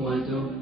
ودم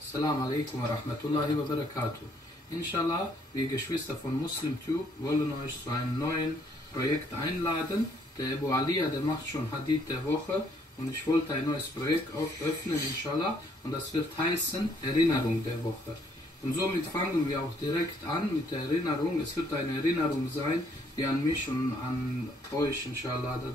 Assalamu alaikum wa rahmatullahi wa barakatuh. Inshallah, wir Geschwister von Muslim Tube wollen euch zu einem neuen Projekt einladen. Der Abu Alia, der macht schon Hadith der Woche und ich wollte ein neues Projekt auch öffnen, inshallah, und das wird heißen Erinnerung der Woche. Und somit fangen wir auch direkt an mit der Erinnerung. Es wird eine Erinnerung sein, die an mich und an euch, inshallah, da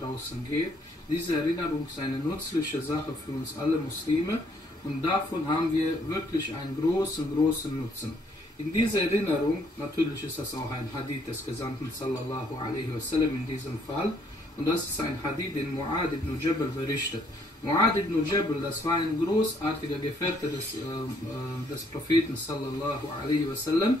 draußen geht. Diese Erinnerung ist eine nützliche Sache für uns alle Muslime und davon haben wir wirklich einen großen, großen Nutzen. In dieser Erinnerung, natürlich ist das auch ein Hadith des Gesandten sallallahu alaihi wasallam in diesem Fall, und das ist ein Hadith, den Mu'ad ibn Jabal berichtet. Mu'ad ibn Jabal, das war ein großartiger Gefährte des, äh, äh, des Propheten sallallahu alaihi wasallam,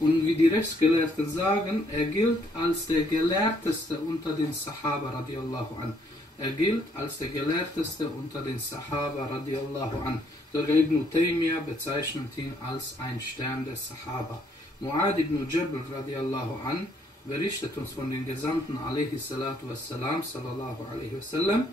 und wie die Rechtsgelehrten sagen, er gilt als der Gelehrteste unter den Sahaba radiallahu an. Er gilt als der Gelehrteste unter den Sahaba radiallahu an. Sogar Ibn Taymiyyah bezeichnet ihn als ein Stern der Sahaba. Mu'ad ibn Jabal radiallahu an berichtet uns von den Gesandten alaihi salatu wassalam sallallahu alaihi wasallam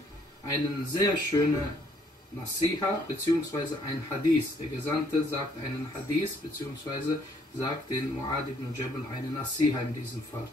einen sehr schönen Nasiha beziehungsweise ein Hadith. Der Gesandte sagt einen Hadith beziehungsweise sagt den Mu'ad ibn Jabal eine Nasiha in diesem Fall.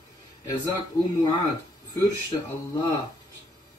Er sagt, O Mu'ad, fürchte Allah,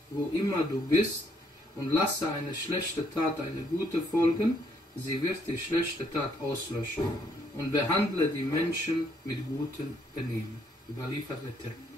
wo immer du bist und lasse eine schlechte Tat eine gute folgen, sie wird die schlechte Tat auslöschen und behandle die Menschen mit gutem Benehmen. Überliefert der Tirmidhi.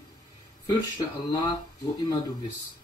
Fürchte Allah, wo immer du bist.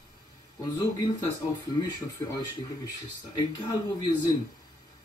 Und so gilt das auch für mich und für euch, liebe Geschwister. Egal wo wir sind,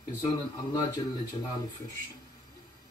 wir sollen Allah Jalla Jalalu fürchten.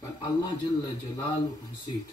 Weil Allah Jalla Jalalu uns sieht.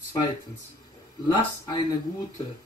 Zweitens, lass eine gute,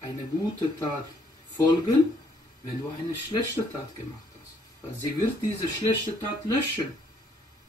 eine gute Tat folgen, wenn du eine schlechte Tat gemacht hast. Weil sie wird diese schlechte Tat löschen.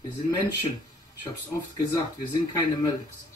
Wir sind Menschen. Ich habe es oft gesagt, wir sind keine Melks.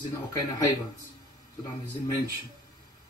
Sind auch keine Haibans. Sondern wir sind Menschen.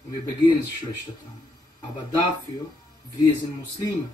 Und wir begehen schlechte Taten. Aber dafür, wir sind Muslime.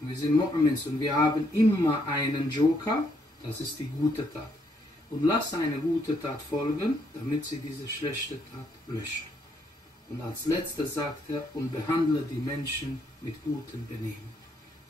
Und wir sind Mu'mins. Und wir haben immer einen Joker. Das ist die gute Tat. Und lass eine gute Tat folgen, damit sie diese schlechte Tat löscht. Und als letztes sagt er, und behandle die Menschen mit gutem Benehmen.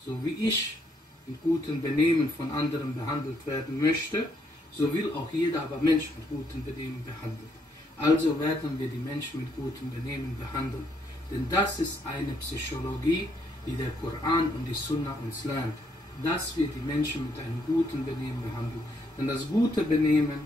So wie ich mit gutem Benehmen von anderen behandelt werden möchte, so will auch jeder aber Mensch mit gutem Benehmen behandelt. Also werden wir die Menschen mit gutem Benehmen behandeln. Denn das ist eine Psychologie, die der Koran und die Sunna uns lernt. Dass wir die Menschen mit einem guten Benehmen behandeln. Denn das gute Benehmen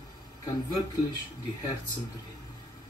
kann wirklich die Herzen drehen.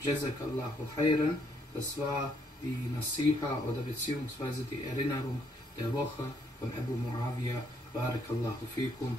Jazakallahu khairan. Das war die Nasiha oder beziehungsweise die Erinnerung der Woche von Abu Muawiyah. Barakallahu fikum.